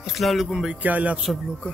असलम भाई क्या हाल है आप सब लोग का?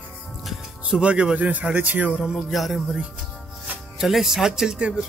सुबह के बजे साढ़े छः और हम लोग जा रहे हैं मरी। चले साथ चलते हैं फिर।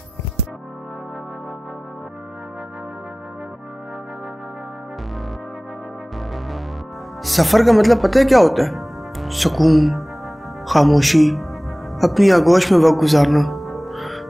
सफ़र का मतलब पता है क्या होता है? सुकून खामोशी अपनी आगोश में वक्त गुजारना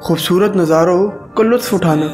खूबसूरत नज़ारों का लुत्फ उठाना।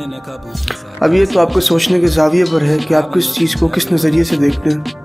अब ये तो आपको सोचने के जाविये पर है कि आप किस चीज़ को किस नज़रिए से देखते हैं।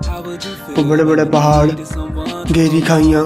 वो बड़े बड़े पहाड़ गहरी खाइयाँ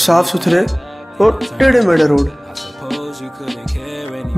साफ़ सुथरे और टेढ़े मेढ़े रोड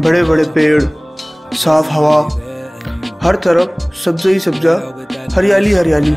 बड़े बड़े पेड़ साफ़ हवा हर तरफ़ सब्जा ही सब्जा हरियाली हरियाली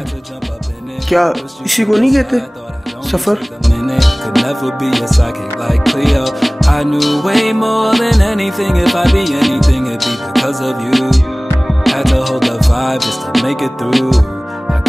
क्या इसी को नहीं कहते सफ़र. I knew way more than anything. If I be anything, it'd be because of you. Had to hold the vibe just to make it through.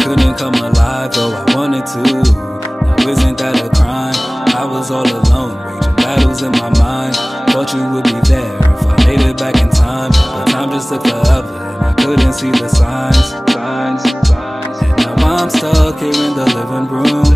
I couldn't come alive though I wanted to. Now isn't that a crime? I was all alone, raging battles in my mind. Thought you would be there if I made it back in time. But time just took forever and I couldn't see the signs. Signs, signs. And now I'm stuck here in the living room.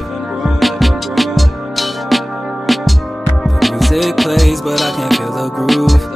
The music plays, but I can't feel the groove.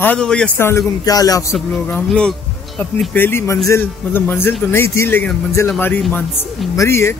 हाँ तो भाई अस्सलाम वालेकुम क्या हाल है आप सब लोग हम लोग अपनी पहली मंजिल मतलब मंजिल तो नहीं थी, लेकिन मंजिल हमारी मरी है।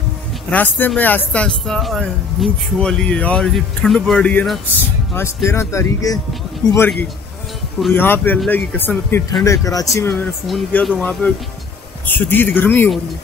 रास्ते में आस्ता आस्ता धूप छू वाली है यार इतनी ठंड पड़ रही है ना। आज तेरह तारीख है, अक्टूबर की। और यहाँ पे अल्लाह की कसम, इतनी ठंड है, कराची में मैंने फ़ोन किया तो वहाँ पे शदीद गर्मी हो रही है।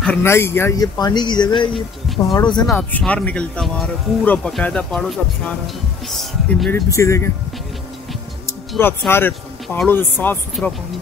हरनाई यार, ये पानी की जगह ये पहाड़ों से ना अबशार निकलता आ रहा पूरा बकायदा पहाड़ों से अबशार आ रहा है मेरे पीछे देखें, पूरा अबशार है, पहाड़ों से साफ़ सुथरा पानी।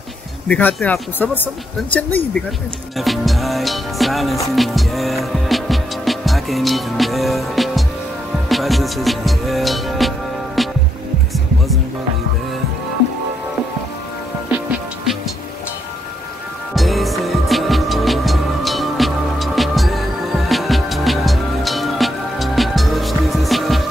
दिखाते हैं आपको। सबर सब टेंशन नहीं दिखाते हैं।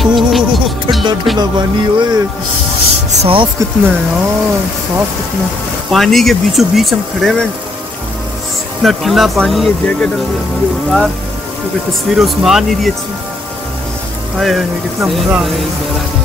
ठंडा ठंडा पानी ओए। साफ़ कितना है यार साफ़ कितना। पानी के बीचों बीच हम खड़े हुए इतना ठंडा पानी है जैकेट उतार क्योंकि तस्वीर उसमें आ नहीं रही अच्छी। हाय हाय कितना मज़ा आ रहा है।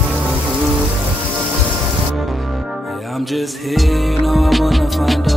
I'm just here, you know I wanna find a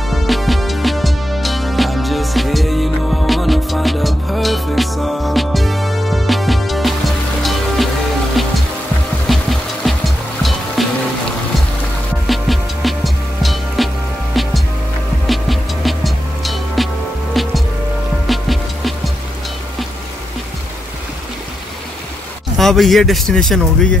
हाँ भाई, ये डेस्टिनेशन हो गई है।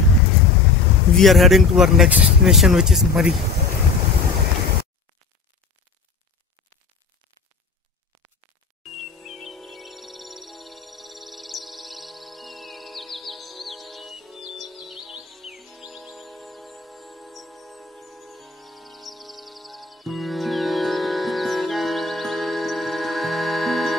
We are heading to our next destination which is Murree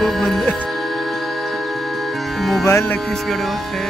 वो बंदे मोबाइल लकीश करे वो है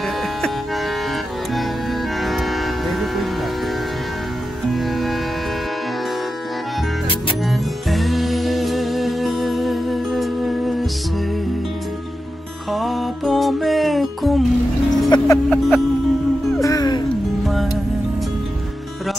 ख्वाबों में गुम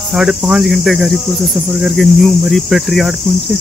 साढ़े पाँच घंटे गाजीपुर से सफ़र करके न्यू मरी पेट्रियार्ड पहुँचे।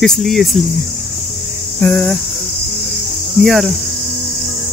किस लिए इसलिए। नहीं आ रहा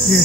ये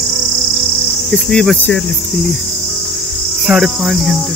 इसलिए बच्चे लिफ्ट के लिए। साढ़े पाँच घंटे।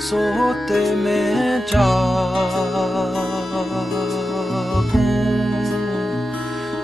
सोते में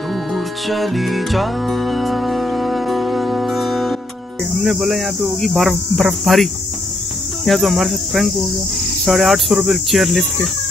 दूर चली जा। हमने बोला यहाँ पे होगी बर्फ़ बर्फबारी। यहाँ तो हमारे साथ प्रैंक हो गया। साढ़े आठ सौ रुपये चेयर लिफ्ट के।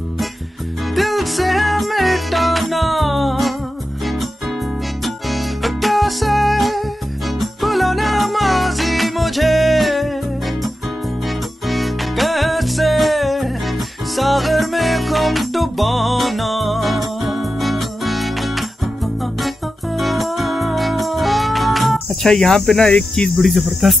अच्छा यहाँ पे ना एक चीज़ बड़ी ज़बरदस्त।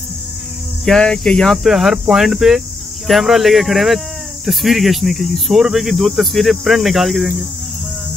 क्या है कि यहाँ पे हर पॉइंट पे कैमरा लेके खड़े हुए तस्वीर खींचने के लिए। सौ रुपए की दो तस्वीरें प्रिंट निकाल के देंगे।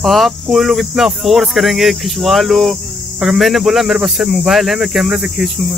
आपको लोग इतना फोर्स करेंगे, खिंचवा लो। अगर मैंने बोला, मेरे पास मोबाइल है, मैं कैमरे से खींच लूँगा।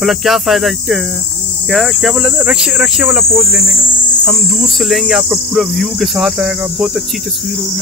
बोला, क्या फ़ायदा क्या क्या बोला था? रक्षे वाला पोज लेने का। हम दूर से लेंगे, आपका पूरा व्यू के साथ आएगा। बहुत अच्छी तस्वीर होगी।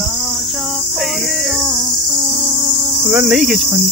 नहीं खींच पानी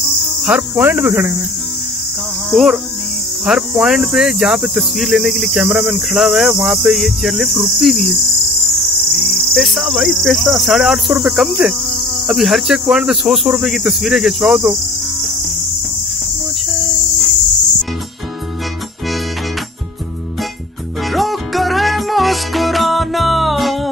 हर पॉइंट पे खड़े हैं। और हर पॉइंट पे जहाँ पे तस्वीर लेने के लिए कैमरामैन खड़ा हुआ है, वहाँ पे ये चेयर लिफ्ट रुकती भी है। पैसा भाई, पैसा। साढ़े आठ सौ रुपये कम थे। अभी हर चेक पॉइंट पे सौ सौ रुपये की तस्वीरें खिंचवाओ तो। रोक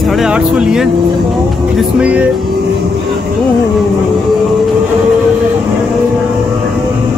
साढ़े आठ सौ लिए जिसमें ये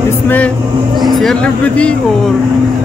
इसमें चेयर लिफ्ट भी थी और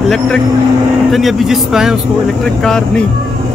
इलेक्ट्रिक नहीं अभी जिस पे आए उसको इलेक्ट्रिक कार नहीं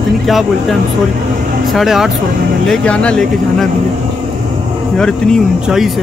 नहीं क्या बोलते हैं हम सॉरी साढ़े आठ सौ रुपये में लेके आना, लेके जाना भी है। यार, इतनी ऊंचाई से।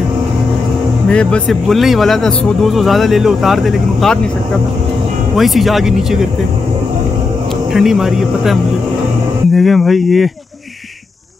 मैं बस ये बोलने ही वाला था, सौ दो सौ ज़्यादा ले लो, उतार दे, लेकिन उतार नहीं सकता था। वहीं से जाके नीचे गिरते। ठंडी मारी है, पता है मुझे। देखें भाई, ये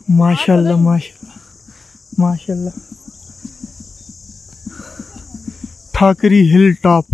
माशाल्लाह माशाल्लाह माशाल्लाह। ठाकरी हिल टॉप।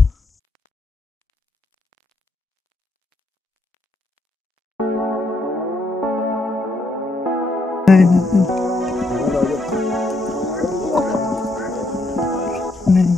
नहीं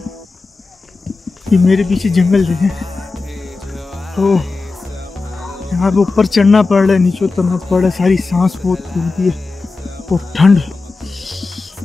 ये मेरे पीछे जंगल देखें। ओह। यहाँ पे ऊपर चढ़ना पड़ रहा है नीचे उतरना पड़ रहा है सारी सांस बहुत फूलती है और ठंड।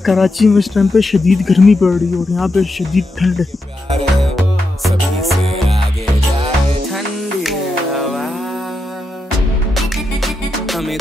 कराची में इस टाइम पे शदीद गर्मी पड़ रही है और यहाँ पे शदीद ठंड है।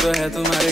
तो है तुम्हारे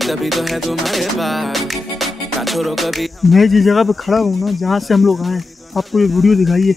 तभी तो है तुम्हारे पास कभी मैं जिस जगह पे खड़ा हूँ ना जहाँ से हम लोग आए आपको ये वीडियो दिखाइए।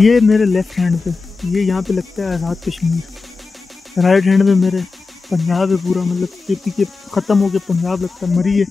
ये मेरे लेफ़्ट हैंड पे। ये यहाँ पे लगता है आज़ाद कश्मीर। राइट हैंड में मेरे पंजाब है पूरा मतलब के पी के ख़त्म हो गया पंजाब लगता है, मरी है।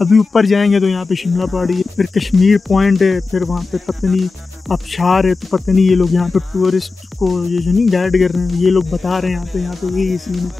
अभी ऊपर जाएँगे तो यहाँ पे शिमला पहाड़ी है, फिर कश्मीर पॉइंट है, फिर वहाँ पे पत्नी आबशार है तो पता नहीं ये लोग यहाँ पे टूरिस्ट को ये जो नहीं गाइड कर रहे हैं, ये लोग बता रहे हैं यहाँ पे यहाँ पे ये सीन है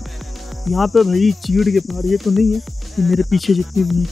यहाँ पे भाई चीड़ के पहाड़, ये तो नहीं है ये मेरे पीछे जितनी भी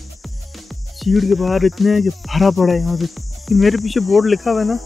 चीड़ के पहाड़ इतने हैं कि भरा पड़ा है यहाँ पे। मेरे पीछे बोर्ड लिखा हुआ है ना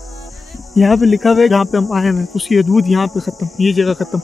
यहाँ पे लिखा हुआ है, जहाँ पे हम आए हैं, उसकी हदूद यहाँ पे ख़त्म, ये जगह ख़त्म।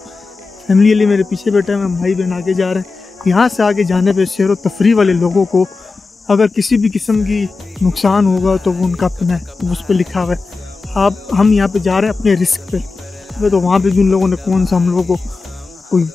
फैमिली वाले मेरे पीछे बैठे हैं भाई बहन आगे जा रहे हैं। यहाँ से आगे जाने पे सैर तफरी वाले लोगों को अगर किसी भी किस्म की नुकसान होगा तो वो उनका अपना है उस पर लिखा हुआ है। आप, हम यहाँ पे जा रहे हैं अपने रिस्क पे। तो वहाँ पे भी उन लोगों ने, कौन सा हम लोगों को, कोई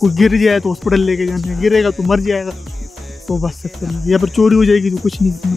कोई गिर जाए तो हॉस्पिटल लेके जाना है गिरेगा तो मर जाएगा। तो बच सकते हैं या फिर चोरी हो जाएगी तो कुछ नहीं। करना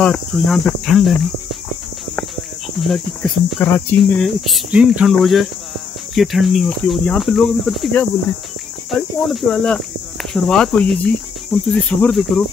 और तो यहाँ पे ठंड है ना। की कसम, कराची में एक्सट्रीम ठंड हो जाए ये ठंड नहीं होती। और यहाँ पे लोग अभी पता क्या बोल रहे हैं? अरे कौन तो वाला शुरुआत हुई है जी हम तुझे सब्र तो करो।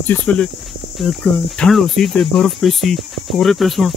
जिस वेले ठंड हो सी ते बर्फ़ पे सी कोरे पे सुन।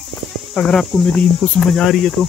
अगर आपको मेरी इनको समझ आ रही है तो।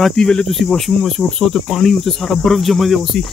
राती वेले तुसी वॉशरूम में उठसो तो पानी होते सारा बर्फ़ जमा जाओ सी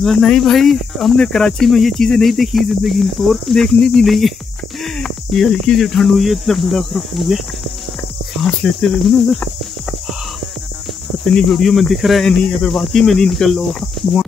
नहीं भाई, हमने कराची में ये चीज़ें नहीं देखी ज़िंदगी में, और देखनी भी नहीं है। ये हल्की सी ठंड हुई है, इतना बड़ा फ़र्क हो गया। सांस लेते हुए ना पता नहीं वीडियो में दिख रहा है नहीं या वाकई में नहीं निकल रहा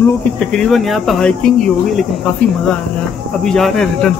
लोग की तकरीबन यहाँ पर हाइकिंग ही होगी, लेकिन काफ़ी मज़ा आया है अभी जा रहे हैं रिटर्न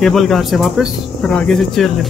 केबल कार से वापस, फिर आगे से चेयर ले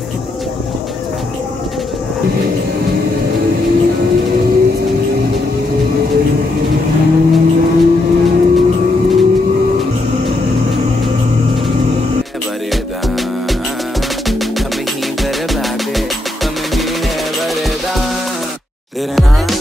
I?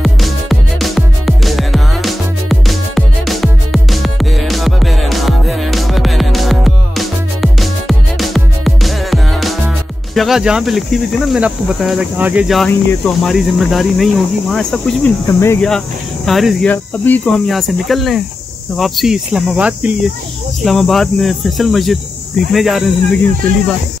जगह जहाँ पे लिखी हुई थी ना, मैंने आपको बताया था कि आगे जाएँगे तो हमारी ज़िम्मेदारी नहीं होगी। वहाँ ऐसा कुछ भी नहीं मैं गया, तारिश गया, अभी तो हम यहाँ से निकल रहे हैं। वापसी इस्लामाबाद के लिए। इस्लामाबाद में फैसल मस्जिद देखने जा रहे हैं ज़िंदगी में पहली बार।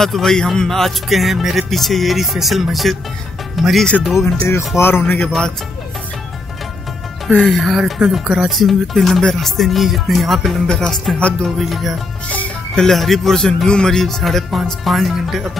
हाँ तो भाई हम आ चुके हैं मेरे पीछे ये रही फैसल मस्जिद। मरी से दो घंटे के ख्वार होने के बाद। यार, इतने तो कराची में इतने लंबे रास्ते नहीं है जितने यहाँ पे लंबे रास्ते हद हो गई है यार। पहले हरीपुर से न्यू मरी, साढ़े पाँच पाँच घंटे अब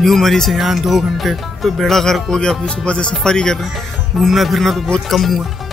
न्यू मरी से यहाँ दो घंटे। तो बेड़ा गर्क हो गया, अभी सुबह से सफारी कर रहे हैं। घूमना फिरना तो बहुत कम हुआ।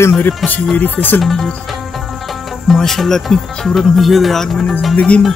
ये मेरे पीछे मेरी फैसल मस्जिद माशाल्लाह, इतनी खूबसूरत मुझे है यार मैंने ज़िंदगी में।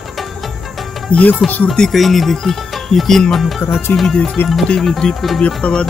ये खूबसूरती कहीं नहीं देखी। यकीन मानो, कराची भी देखी मेरी भी हरीपुर भी अब्बाबाद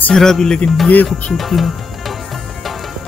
सहरा भी, लेकिन ये खूबसूरती ना,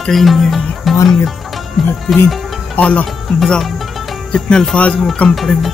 कहीं नहीं है मानियत बेहतरीन, आला मज़ा जितने अल्फाज में वो कम पड़ेंगे